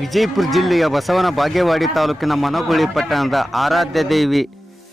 ವಿಜಯಪುರ ಜಿಲ್ಲೆಯ ಬಸವನ ಬಾಗೇವಾಡಿ ತಾಲೂಕಿನ ಮನಗುಳಿ ಪಟ್ಟಣದ ಆರಾಧ್ಯ ದೇವಿ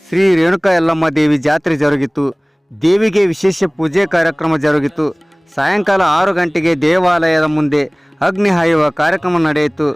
ಶ್ರೀ ರೇಣುಕಾ ಯಲ್ಲಮ್ಮ ದೇವಿ ಜಾತ್ರೆ ಜರುಗಿತು. ದೇವಿಗೆ ವಿಶೇಷ ಪೂಜೆ ಕಾರ್ಯಕ್ರಮ ಜರುಗಿತು. ಸಾಯಂಕಾಲ ಆರು ಗಂಟೆಗೆ ದೇವಾಲಯದ ಮುಂದೆ ಅಗ್ನಿ ಹಾಯುವ ಕಾರ್ಯಕ್ರಮ ನಡೆಯಿತು.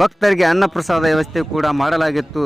ಭಕ್ತರಿಗೆ ಅನ್ನಪ್ರಸಾದ ವ್ಯವಸ್ಥೆ ಕೂಡ ಮಾಡಲಾಗಿತ್ತು.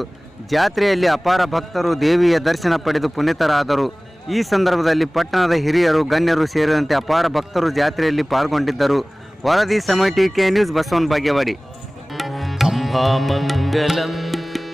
ಜಾತ್ರೆಯಲ್ಲಿ ಅಪಾರ ಭಕ್ತರು ದೇವಿಯ ದರ್ಶನ ಪಡೆದು ಪುನೀತರಾದರು. ಈ ಸಂದರ್ಭದಲ್ಲಿ ಪಟ್ಟಣದ ಹಿರಿಯರು, ಗಣ್ಯರು ಸೇರಿದಂತೆ ಅಪಾರ ಭಕ್ತರು ಜಾತ್ರೆಯಲ್ಲಿ ಪಾಲ್ಗೊಂಡಿದ್ದರು. ವರದಿ ಸಮಿತಿ ಕೆ ನ್ಯೂಸ್ ಬಸವನ್ ಬಾಗೇವಾಡಿ. अम्बामङ्गलं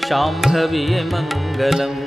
शाम्भवीमङ्गलम्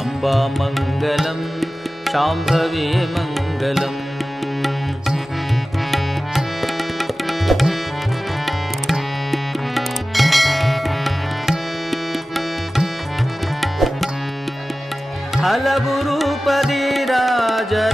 अम्बामङ्गलं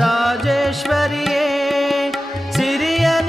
हलगुरूपदीराजराजेश्वर्ये सिरियनीडियनवरता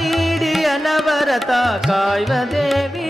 काय देवी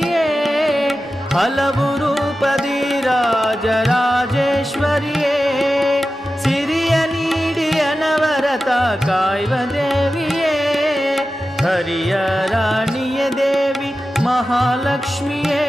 ಹಲವು ರೂಪದಿ ರಾಜರಾಜೇಶ್ವರಿಯೇ ಸಿರಿಯ ನೀಡಿ ಅನವರತ ಕಾಯ್ವ ದೇವಿಯೇ ಹರಿಯ ರಾಣಿಯ ದೇವಿ ಮಹಾಲಕ್ಷ್ಮಿಯೇ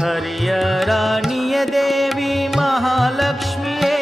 ಹರಿಯ ರಾಣಿಯ ದೇವಿ ಮಹಾಲಕ್ಷ್ಮಿಯೇ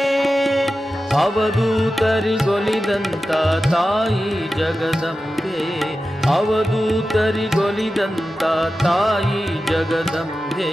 ಅವಧೂತರಿಗೊಲಿದಂತ ತಾಯಿ ಜಗದಂಬೆ ಅವಧೂತರಿಗೊಲಿದಂತ ತಾಯಿ ಜಗದಂಬೆ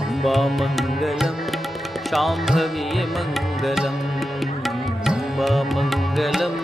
ಅಂಬಾ ಮಂಗಲಂ ಶಾಂಭವಿಯೇ ಮಂಗಲಂ ಅಂಬಾ ಮಂಗಲಂ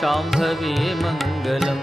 ಶಾಂಭವಿಯೇ ಮಂಗಲಂ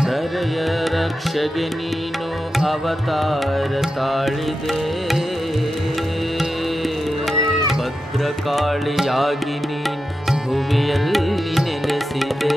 ಧರೆಯ ರಕ್ಷಗೆ ನೀನು ಅವತಾರ ತಾಳಿದೆ. ಭದ್ರಕಾಳಿಯಾಗಿ ನೀನ್ ಭುವಿಯಲ್ಲಿ ನೆಲೆಸಿದೆ.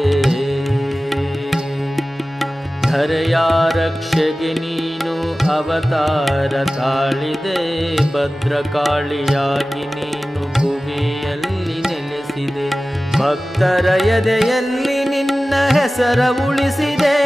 ಧರೆಯ ರಕ್ಷೆಗೆ ನೀನು ಅವತಾರ ತಾಳಿದೆ. ಭದ್ರಕಾಳಿಯಾಗಿ ನೀನು ಭುವಿಯಲ್ಲಿ ನೆಲೆಸಿದೆ. ಭಕ್ತರ ಎದೆಯಲ್ಲಿ ನಿನ್ನ ಹೆಸರ ಉಳಿಸಿದೆ.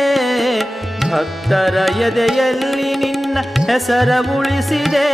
ಭಕ್ತರ ಎದೆಯಲ್ಲಿ ನಿನ್ನ ಹೆಸರ ಉಳಿಸಿದೆ.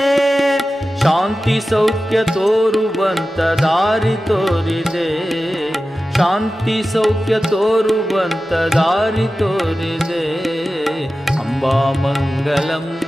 ಶಾಂತಿ ಸೌಖ್ಯ ತೋರುವಂತ ದಾರಿ ತೋರಿದೆ. ಶಾಂತಿ ಸೌಖ್ಯ ತೋರುವಂತ ದಾರಿ ತೋರಿದೆ. ಅಂಬಾ ಮಂಗಲಂ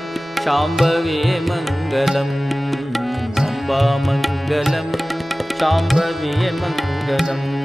ಶಾಂಭವೇ ಮಂಗಲಂ. ಅಂಬಾ ಮಂಗಲಂ ಶಾಂಭವೇ ಮಂಗಲಂ.